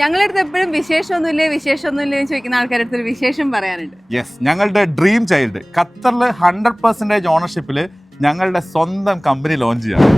ഞങ്ങളുടെ അടുത്ത് എപ്പോഴും വിശേഷമൊന്നുമില്ലേ വിശേഷമൊന്നുമില്ലേ എന്ന് ചോദിക്കുന്ന ആൾക്കാരുടെ അടുത്ത് ഒരു വിശേഷം പറയാനുണ്ട്. യെസ് ഞങ്ങളുടെ ഡ്രീം ചൈൽഡ് ഖത്തറിൽ ഹൺഡ്രഡ് പെർസെന്റേജ് ഓണർഷിപ്പിൽ ഞങ്ങളുടെ സ്വന്തം കമ്പനി ലോഞ്ച് ചെയ്യാണ്.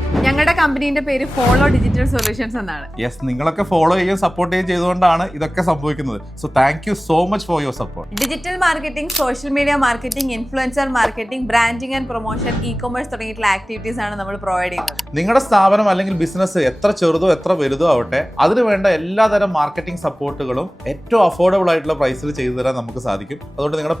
ഞങ്ങളുടെ കമ്പനീന്റെ പേര് ഫോളോ ഡിജിറ്റൽ സൊല്യൂഷൻസ് എന്നാണ്. യെസ് നിങ്ങളൊക്കെ ഫോളോ ചെയ്യുകയും സപ്പോർട്ട് ചെയ്യുകയും ചെയ്തുകൊണ്ടാണ് ഇതൊക്കെ സംഭവിക്കുന്നത്. So thank you so much for your support digital marketing social media marketing influencer marketing branding and promotion E commerce തുടങ്ങിയിട്ടുള്ള ആക്ടിവിറ്റീസ് ആണ് നമ്മൾ പ്രൊവൈഡ് ചെയ്യുന്നത്. നിങ്ങളുടെ സ്ഥാപനം അല്ലെങ്കിൽ ബിസിനസ് എത്ര ചെറുതോ എത്ര വലുതോ ആവട്ടെ അതിന് വേണ്ട എല്ലാതരം മാർക്കറ്റിംഗ് സപ്പോർട്ടുകളും ഏറ്റവും അഫോർഡബിൾ ആയിട്ടുള്ള പ്രൈസിൽ ചെയ്തു തരാൻ നമുക്ക് സാധിക്കും. അതുകൊണ്ട് നിങ്ങളുടെ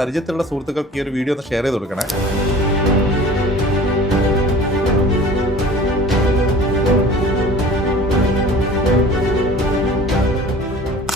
പരിചയത്തിലുള്ള സുഹൃത്തുക്കൾക്ക് ഈ ഒരു വീഡിയോ ഒന്ന് ഷെയർ ചെയ്ത് കൊടുക്കണേ.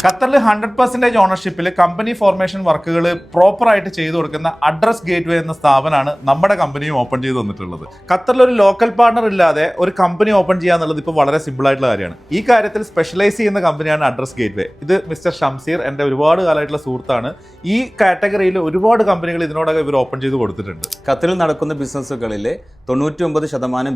ഖത്തറിൽ ഹൺഡ്രഡ് പെർസെന്റേജ് ഓണർഷിപ്പിൽ കമ്പനി ഫോർമേഷൻ വർക്കുകൾ പ്രോപ്പറായിട്ട് ചെയ്തു കൊടുക്കുന്ന അഡ്രസ് ഗേറ്റ് വേ എന്ന സ്ഥാപനമാണ് നമ്മുടെ കമ്പനിയും ഓപ്പൺ ചെയ്ത് തന്നിട്ടുള്ളത്. ഖത്തറിൽ ഒരു ലോക്കൽ പാർട്ണർ ഇല്ലാതെ ഒരു കമ്പനി ഓപ്പൺ ചെയ്യാന്നുള്ളത് ഇപ്പോൾ വളരെ സിമ്പിൾ ആയിട്ടുള്ള കാര്യമാണ്. ഈ കാര്യത്തിൽ സ്പെഷ്യലൈസ് ചെയ്യുന്ന കമ്പനിയാണ് അഡ്രസ് ഗേറ്റ് വേ ഇത് മിസ്റ്റർ ഷംസീർ എന്റെ ഒരുപാട് കാലമായിട്ടുള്ള സുഹൃത്താണ്. ഈ കാറ്റഗറിയിൽ ഒരുപാട് കമ്പനികൾ ഇതിനോടൊക്കെ ഇവർ ഓപ്പൺ ചെയ്ത് കൊടുത്തിട്ടുണ്ട്. ഖത്തറിൽ നടക്കുന്ന ബിസിനസ്സുകളിലെ തൊണ്ണൂറ്റി ഒമ്പത് ശതമാനം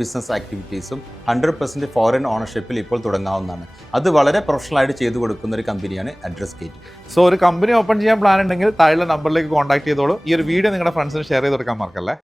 ബിസിനസ് ആക്ടിവിറ്റീസും ഹൺഡ്രഡ് പെർസെന്റ് ഫോറിൻ ഓണർഷിപ്പിൽ ഇപ്പോൾ തുടങ്ങാവുന്നതാണ്. അത് വളരെ പ്രൊഫഷണലായിട്ട് ചെയ്തു കൊടുക്കുന്ന ഒരു കമ്പനിയാണ് അഡ്രസ് ഗേറ്റ് സോ ഒരു കമ്പനി ഓപ്പൺ ചെയ്യാൻ പ്ലാൻ ഉണ്ടെങ്കിൽ താഴെ നമ്പറിലേക്ക് കോൺടാക്ട് ചെയ്തോളൂ. ഈ ഒരു വീഡിയോ നിങ്ങളുടെ ഫ്രണ്ട്സിന് ഷെയർ ചെയ്ത് കൊടുക്കാൻ മറക്കല്ലേ?